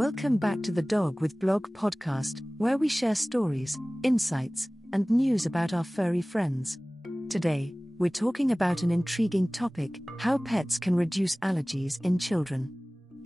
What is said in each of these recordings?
Welcome back to the Dog with Blog podcast, where we share stories, insights, and news about our furry friends. Today, we're talking about an intriguing topic how pets can reduce allergies in children.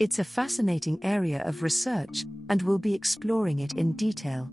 It's a fascinating area of research, and we'll be exploring it in detail.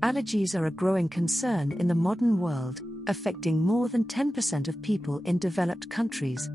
Allergies are a growing concern in the modern world, affecting more than 10% of people in developed countries.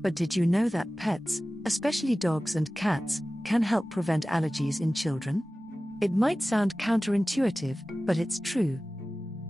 But did you know that pets, especially dogs and cats, can help prevent allergies in children? It might sound counterintuitive, but it's true.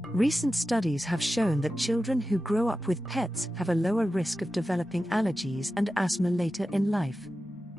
Recent studies have shown that children who grow up with pets have a lower risk of developing allergies and asthma later in life.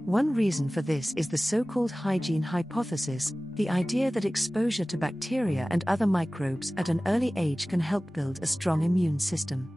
One reason for this is the so called hygiene hypothesis the idea that exposure to bacteria and other microbes at an early age can help build a strong immune system.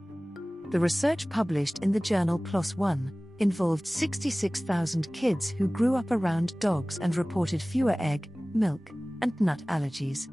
The research published in the journal PLOS One involved 66,000 kids who grew up around dogs and reported fewer egg, milk, and nut allergies.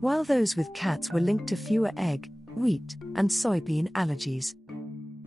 While those with cats were linked to fewer egg, wheat, and soybean allergies.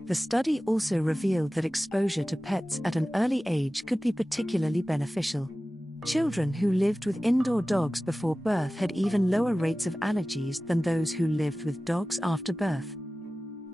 The study also revealed that exposure to pets at an early age could be particularly beneficial. Children who lived with indoor dogs before birth had even lower rates of allergies than those who lived with dogs after birth.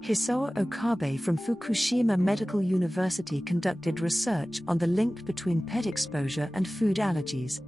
Hisao Okabe from Fukushima Medical University conducted research on the link between pet exposure and food allergies.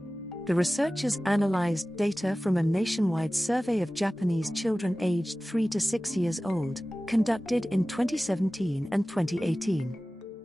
The researchers analyzed data from a nationwide survey of Japanese children aged 3 to 6 years old, conducted in 2017 and 2018.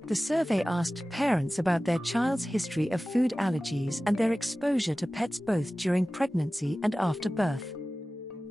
The survey asked parents about their child's history of food allergies and their exposure to pets both during pregnancy and after birth.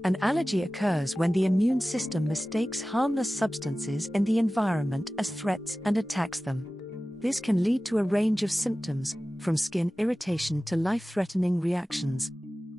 An allergy occurs when the immune system mistakes harmless substances in the environment as threats and attacks them. This can lead to a range of symptoms, from skin irritation to life threatening reactions.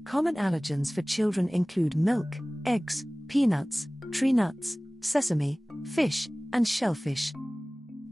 Common allergens for children include milk, eggs, peanuts, tree nuts, sesame, fish, and shellfish.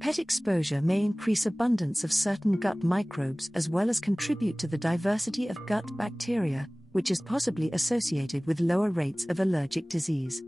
Pet exposure may increase abundance of certain gut microbes as well as contribute to the diversity of gut bacteria, which is possibly associated with lower rates of allergic disease.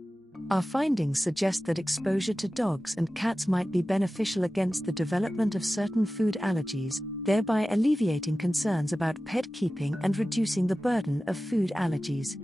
Our findings suggest that exposure to dogs and cats might be beneficial against the development of certain food allergies, thereby alleviating concerns about pet keeping and reducing the burden of food allergies.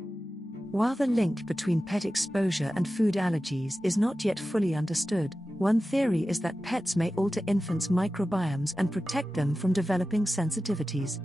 While the link between pet exposure and food allergies is not yet fully understood, one theory is that pets may alter infants' microbiomes and protect them from developing sensitivities.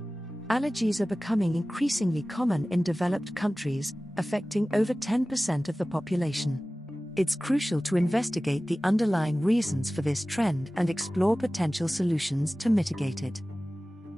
Allergies are becoming increasingly common in developed countries, affecting over 10% of the population. It's crucial to investigate the underlying reasons for this trend and explore potential solutions to mitigate it.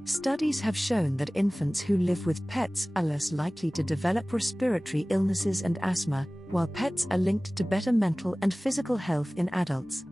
Studies have shown that infants who live with pets are less likely to develop respiratory illnesses and asthma, while pets are linked to better mental and physical health in adults.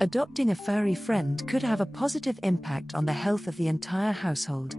Adopting a furry friend could have a positive impact on the health of the entire household.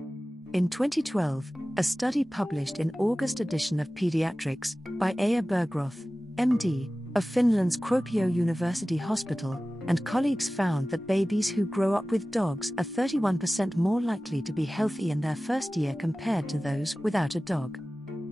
In 2012, a study published in August edition of Pediatrics by Eija Bergroth, MD, of Finland's Kuopio University Hospital, and colleagues found that babies who grow up with dogs are 31% more likely to be healthy in their first year compared to those without a dog.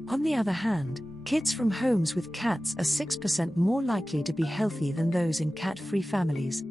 On the other hand, kids from homes with cats are 6% more likely to be healthy than those in cat free families.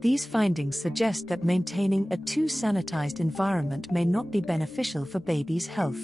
These findings suggest that maintaining a too sanitized environment may not be beneficial for babies' health.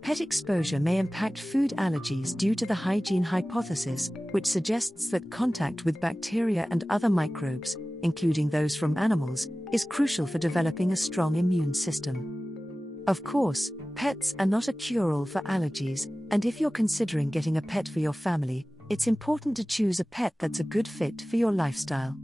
Pet exposure may impact food allergies due to the hygiene hypothesis, which suggests that contact with bacteria and other microbes, including those from animals, is crucial for developing a strong immune system. Of course, pets are not a cure all for allergies, and if you're considering getting a pet for your family, it's important to choose a pet that's a good fit for your lifestyle.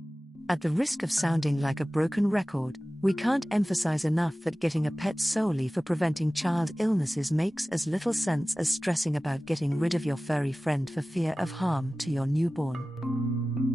At the risk of sounding like a broken record, we can't emphasize enough that getting a pet solely for preventing child illnesses makes as little sense as stressing about getting rid of your furry friend for fear of harm to your newborn.